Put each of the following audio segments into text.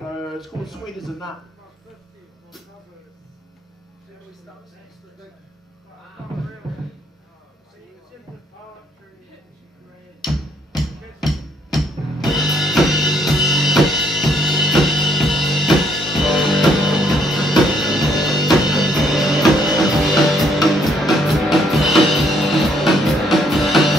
Uh, it's called Sweeters than That.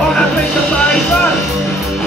I'm a piece of paper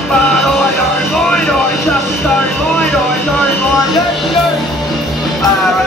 But I don't mind, I just don't mind I don't mind Alright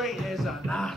Great as a knot.